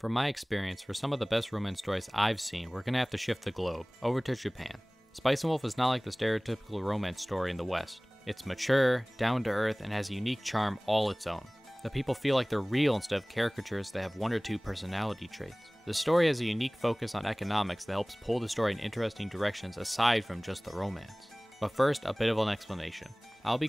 From my experience, for some of the best romance stories I've seen, we're gonna have to shift the globe, over to Japan. Spice and Wolf is not like the stereotypical romance story in the West. It's mature, down to earth, and has a unique charm all its own. The people feel like they're real instead of caricatures that have one or two personality traits. The story has a unique focus on economics that helps pull the story in interesting directions aside from just the romance. But first, a bit of an explanation. I'll be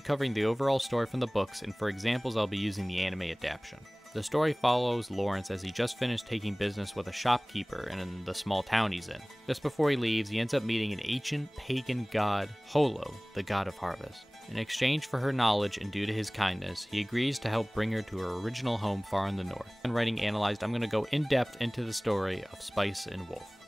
covering the overall story from the books, and for examples, I'll be using the anime adaptation. The story follows Lawrence as he just finished taking business with a shopkeeper in the small town he's in. Just before he leaves, he ends up meeting an ancient pagan god, Holo, the god of harvest. In exchange for her knowledge and due to his kindness, he agrees to help bring her to her original home far in the north. In writing analyzed, I'm going to go in depth into the story of Spice and Wolf.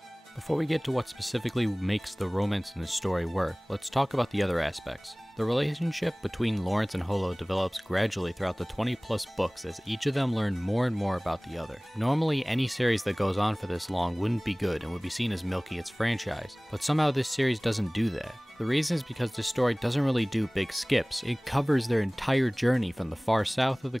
Before we get to what specifically makes the romance in this story work, let's talk about the other aspects. The relationship between Lawrence and Holo develops gradually throughout the 20 plus books as each of them learn more and more about the other. Normally, any series that goes on for this long wouldn't be good and would be seen as milking its franchise, but somehow this series doesn't do that. The reason is because this story doesn't really do big skips. It covers their entire journey from the far south of the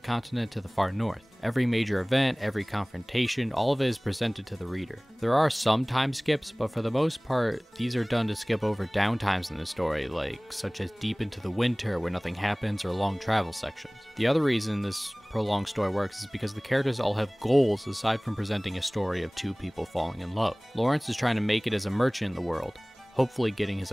continent to the far north. Every major event, every confrontation, all of it is presented to the reader. There are some time skips, but for the most part, these are done to skip over downtimes in the story, like such as deep into the winter where nothing happens or long travel sections. The other reason this prolonged story works is because the characters all have goals aside from presenting a story of two people falling in love. Lawrence is trying to make it as a merchant in the world, hopefully getting his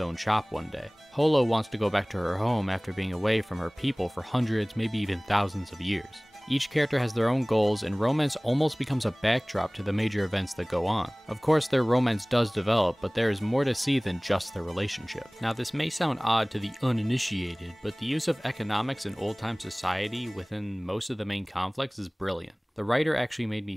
own shop one day. Holo wants to go back to her home after being away from her people for hundreds, maybe even thousands of years. Each character has their own goals, and romance almost becomes a backdrop to the major events that go on. Of course, their romance does develop, but there is more to see than just their relationship. Now, this may sound odd to the uninitiated, but the use of economics in old time society within most of the main conflicts is brilliant. The writer actually made me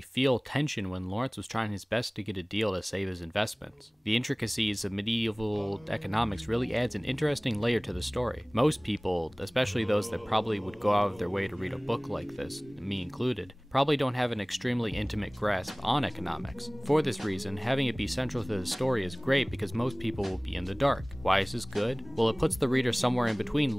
feel tension when Lawrence was trying his best to get a deal to save his investments. The intricacies of medieval economics really adds an interesting layer to the story. Most people, especially those that probably would go out of their way to read a book like this, me included, probably don't have an extremely intimate grasp on economics. For this reason, having it be central to the story is great because most people will be in the dark. Why is this good? Well, it puts the reader somewhere in between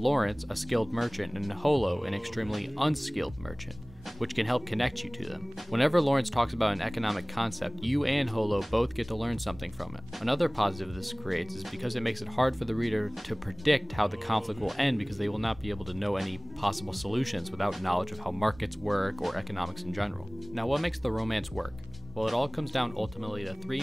Lawrence, a skilled merchant, and Holo, an extremely unskilled merchant which can help connect you to them. Whenever Lawrence talks about an economic concept, you and Holo both get to learn something from it. Another positive this creates is because it makes it hard for the reader to predict how the conflict will end because they will not be able to know any possible solutions without knowledge of how markets work or economics in general. Now, what makes the romance work? Well, it all comes down ultimately to three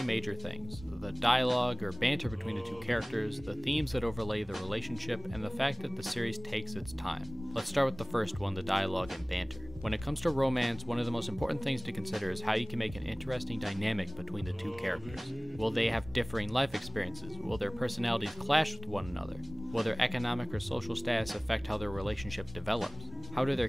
major things the dialogue or banter between the two characters, the themes that overlay the relationship, and the fact that the series takes its time. Let's start with the first one the dialogue and banter. When it comes to romance, one of the most important things to consider is how you can make an interesting dynamic between the two characters. Will they have differing life experiences? Will their personalities clash with one another? Will their economic or social status affect how their relationship develops? How do their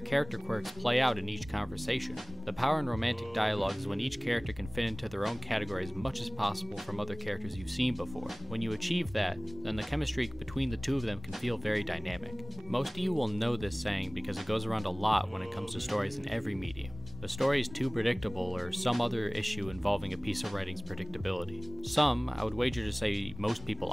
character quirks play out in each conversation? The power in romantic dialogue is when each character can fit into their own category as much as possible from other characters you've seen before. When you achieve that, then the chemistry between the two of them can feel very dynamic. Most of you will know this saying because it goes around a lot when it comes to stories in every medium. The story is too predictable or some other issue involving a piece of writing's predictability. Some, I would wager to say most people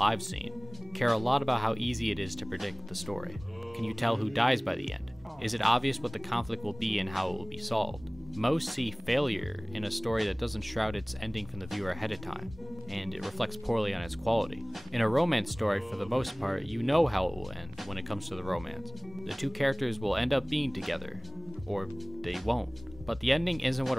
I've seen, care a lot about how easy it is to predict the story. Can you tell who dies by the end? Is it obvious what the conflict will be and how it will be solved? Most see failure in a story that doesn't shroud its ending from the viewer ahead of time, and it reflects poorly on its quality. In a romance story, for the most part, you know how it will end when it comes to the romance. The two characters will end up being together, or they won't. But the ending isn't what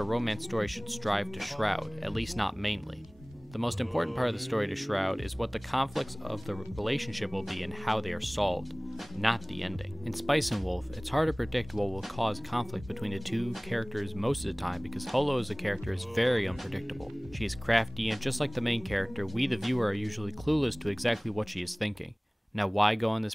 a romance story should strive to shroud, at least not mainly. The most important part of the story to shroud is what the conflicts of the relationship will be and how they are solved, not the ending. In Spice and Wolf, it's hard to predict what will cause conflict between the two characters most of the time because Holo as a character is very unpredictable. She is crafty, and just like the main character, we the viewer are usually clueless to exactly what she is thinking. Now, why go on this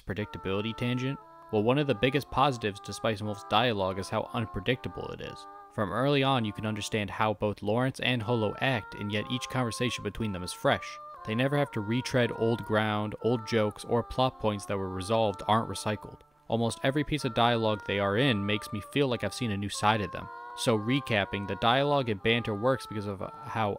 predictability tangent? Well, one of the biggest positives to Spice and Wolf's dialogue is how unpredictable it is. From early on, you can understand how both Lawrence and Holo act, and yet each conversation between them is fresh. They never have to retread old ground, old jokes, or plot points that were resolved aren't recycled. Almost every piece of dialogue they are in makes me feel like I've seen a new side of them. So, recapping, the dialogue and banter works because of uh, how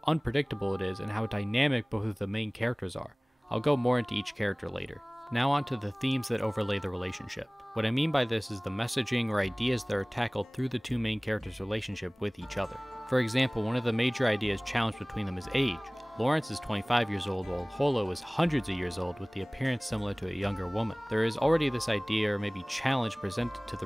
unpredictable it is and how dynamic both of the main characters are. I'll go more into each character later. Now, on to the themes that overlay the relationship. What I mean by this is the messaging or ideas that are tackled through the two main characters' relationship with each other. For example, one of the major ideas challenged between them is age. Lawrence is 25 years old while Holo is hundreds of years old with the appearance similar to a younger woman. There is already this idea or maybe challenge presented to the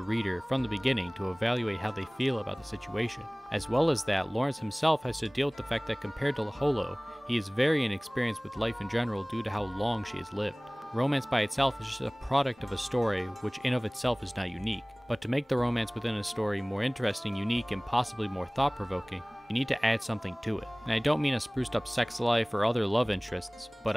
reader from the beginning to evaluate how they feel about the situation. As well as that, Lawrence himself has to deal with the fact that compared to Holo, he is very inexperienced with life in general due to how long she has lived. Romance by itself is just a product of a story, which in of itself is not unique. But to make the romance within a story more interesting, unique, and possibly more thought-provoking, you need to add something to it. And I don't mean a spruced up sex life or other love interests, but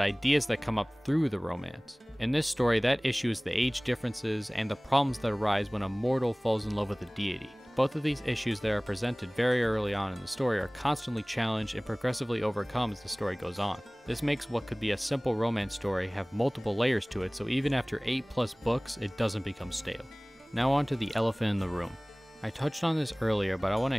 ideas that come up through the romance. In this story, that issue is the age differences and the problems that arise when a mortal falls in love with a deity. Both of these issues that are presented very early on in the story are constantly challenged and progressively overcome as the story goes on. This makes what could be a simple romance story have multiple layers to it, so even after 8 plus books, it doesn't become stale. Now on to the elephant in the room. I touched on this earlier, but I want to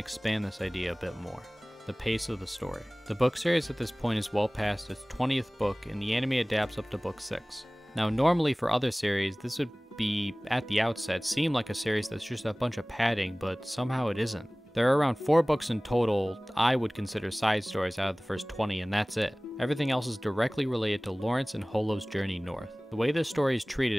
expand this idea a bit more. The pace of the story. The book series at this point is well past its 20th book, and the anime adapts up to book 6. Now, normally for other series, this would be, at the outset, seem like a series that's just a bunch of padding, but somehow it isn't. There are around 4 books in total I would consider side stories out of the first 20, and that's it. Everything else is directly related to Lawrence and Holo's journey north. The way this story is treated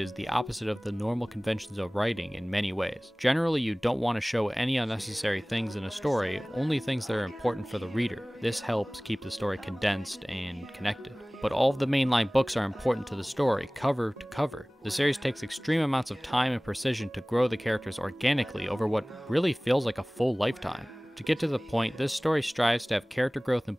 is the opposite of the normal conventions of writing in many ways. Generally, you don't want to show any unnecessary things in a story, only things that are important for the reader. This helps keep the story condensed and connected. But all of the mainline books are important to the story, cover to cover. The series takes extreme amounts of time and precision to grow the characters organically over what really feels like a full lifetime. To get to the point, this story strives to have character growth and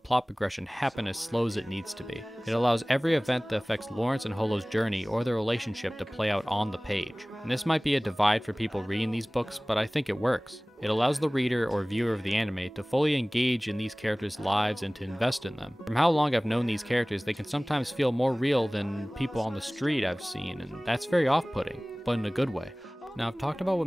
plot progression happen as slow as it needs to be. It allows every event that affects Lawrence and Holo's journey or their relationship to play out on the page. And this might be a divide for people reading these books, but I think it works. It allows the reader or viewer of the anime to fully engage in these characters' lives and to invest in them. From how long I've known these characters, they can sometimes feel more real than people on the street I've seen, and that's very off-putting, but in a good way. Now I've talked about what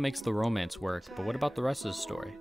makes the romance work, but what about the rest of the story?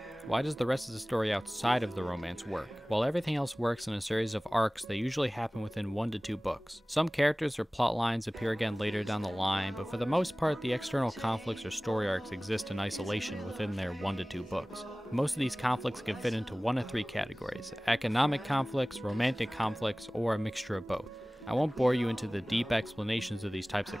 Why does the rest of the story outside of the romance work? While everything else works in a series of arcs that usually happen within one to two books. Some characters or plot lines appear again later down the line, but for the most part the external conflicts or story arcs exist in isolation within their one to two books. Most of these conflicts can fit into one of three categories, economic conflicts, romantic conflicts, or a mixture of both. I won't bore you into the deep explanations of these types of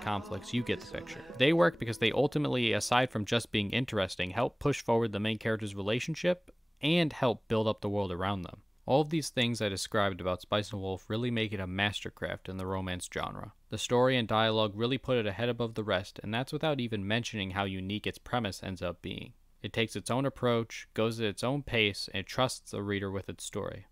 conflicts, you get the picture. They work because they ultimately, aside from just being interesting, help push forward the main character's relationship and help build up the world around them. All of these things I described about Spice and Wolf really make it a mastercraft in the romance genre. The story and dialogue really put it ahead above the rest, and that's without even mentioning how unique its premise ends up being. It takes its own approach, goes at its own pace, and trusts the reader with its story.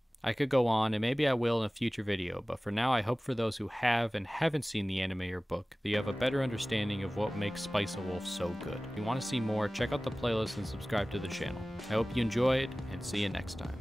I could go on, and maybe I will in a future video, but for now I hope for those who have and haven't seen the anime or book, that you have a better understanding of what makes Spice and Wolf so good. If you want to see more, check out the playlist and subscribe to the channel. I hope you enjoyed, and see you next time.